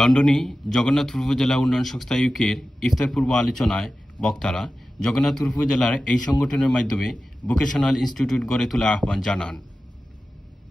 লন্ডনে জগন্নাথপুর উপজেলা উন্নয়ন সংস্থা ইউকের ইফতার পূর্ব আলোচনায় বক্তারা জগন্নাথপুর উপজেলার এই সংগঠনের মাধ্যমে ভোকেশনাল ইনস্টিটিউট গড়ে তোলার আহ্বান জানান।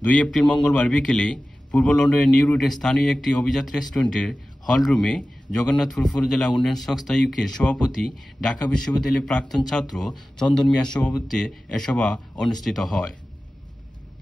দুই এপ্রিল মঙ্গলবার বিকেলে পূর্ব লন্ডনের নিউ রোডের স্থানীয় একটি অভিজাত রেস্টুরেন্টের হলরুমে জগন্নাথপুর উপজেলা উন্নয়ন সংস্থা ইউকের সভাপতি, ঢাকা বিশ্ববিদ্যালয়ের প্রাক্তন ছাত্র চন্দন মিয়ার সভাপতিত্বে এ সভা অনুষ্ঠিত হয়।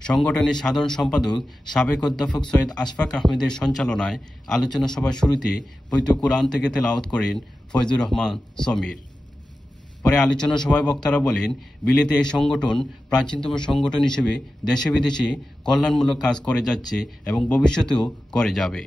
সংগঠনের সাধারণ সম্পাদক, সাবেক অধ্যাপক সৈয়দ আশফাক আহমেদের সঞ্চালনায় আলোচনা সভার শুরুতে পবিত্র কোরআন থেকে তেলাওয়াত করেন ফয়জুর রহমান সমীর। পরে আলোচনা সভায় বক্তারা বলেন, বিলেতে এই সংগঠন প্রাচীনতম সংগঠন হিসেবে দেশে বিদেশে কল্যাণমূলক কাজ করে যাচ্ছে এবং ভবিষ্যতেও করে যাবে।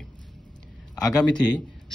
আগামীতে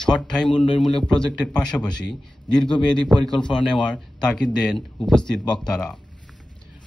শর্ট টাইম উন্নয়নমূলক প্রজেক্টের পাশাপাশি দীর্ঘমেয়াদী পরিকল্পনা নেওয়ার তাগিদ দেন উপস্থিত বক্তারা।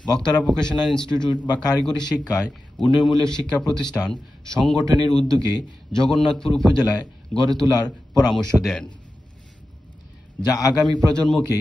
বক্তারা ভোকেশনাল ইনস্টিটিউট বা কারিগরি শিক্ষায় উন্নয়নমূলক শিক্ষা প্রতিষ্ঠান সংগঠনের উদ্যোগে জগন্নাথপুর উপজেলায় গড়ে তোলার পরামর্শ দেন। যা আগামী প্রজন্মকে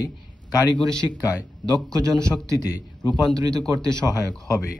কারিগরি শিক্ষায় দক্ষ জনশক্তিতে রূপান্তরিত করতে সহায়ক হবে।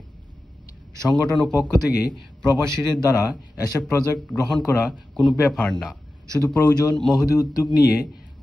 সংগঠনের পক্ষ থেকে প্রবাসীদের দ্বারা এসব প্রজেক্ট গ্রহণ করা কোনো ব্যাপার না। শুধু প্রয়োজন মহদী উদ্যোগ নিয়ে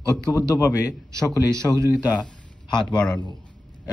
ঐক্যবদ্ধভাবে সকলেই সহযোগিতা হাত বাড়ানো।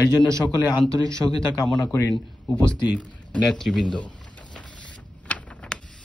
এর জন্য সকলে আন্তরিক সহযোগিতা কামনা করেন উপস্থিত নেতৃবৃন্দ।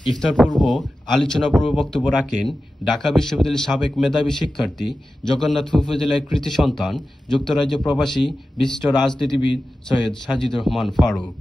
ইফতার পূর্ব আলোচনা পূর্ব বক্তব্য রাখেন ঢাকা বিশ্ববিদ্যালয়ের সাবেক মেধাবী শিক্ষার্থী জগন্নাথ উপজেলার কৃতি সন্তান, যুক্তরাজ্য প্রবাসী বিশিষ্ট রাজনীতিবিদ সৈয়দ সাজিদ রহমান ফারুক।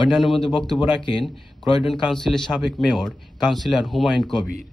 অন্যান্য মধ্যে বক্তব্য রাখেন ক্রয়ডন কাউন্সিলের সাবেক মেয়র, কাউন্সিলর হুমায়ুন কবির।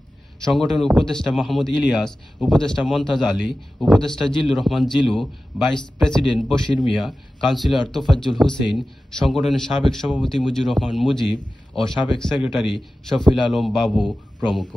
সংগঠনের উপদেষ্টা মোহাম্মদ ইলিয়াস, উপদেষ্টা মন্তাজ আলী, উপদেষ্টা Zillur Rahman Jilu, vice president Bashir Mia, councillor Tofazzul Hossain সংগঠনের সাবেক সভাপতি মুজিবুর রহমান মুজিব ও সাবেক সেক্রেটারি শফিল আলম বাবু প্রমুখ।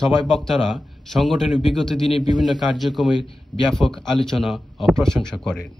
সবাই বক্তারা সংগঠনের বিগত দিনে বিভিন্ন কার্যক্রমের ব্যাপক আলোচনা ও প্রশংসা করেন।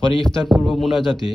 পরে ইফতার পূর্ব মুনাজাতে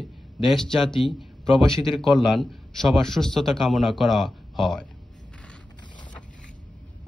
দেশ জাতি, প্রবাসীদের কল্যাণ, সবার সুস্থতা কামনা করা হয়।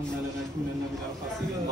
لنكونن من الخاسرين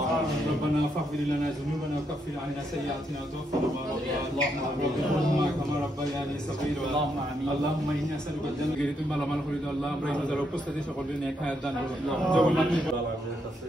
ربنا فاغفر لنا ذنوبنا وكفر عنا سيئاتنا وتوفنا مع الابرار اللهم ربنا كما ربياني صغيرا اللهم امين اللهم اني اسالك الجنه غير ثم لما نخرج الله ابراهيم যারা উপস্থিত সকল নিয়ে খায় দান করুন জগন্নাথ আলমিনের কাছে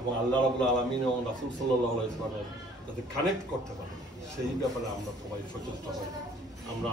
এবং আল্লাহ রাবুল আলমিন এবং রাসুল সাল্লাহ ইসলামের যাতে কানেক্ট করতে পারে সেই ব্যাপারে আমরা সবাই সচেষ্ট হই আমরা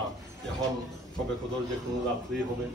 এখন সবে কদর যে কোনো রাত্রি হবে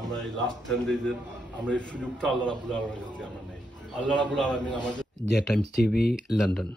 আমরা এই লাস্ট টেন ডেজের আমরা এই সুযোগটা আল্লাহ রাবুল আলমের কাছে আমরা নেই আল্লাহ রাবুল আলমিন আমাদের জে টাইমস টিভি লন্ডন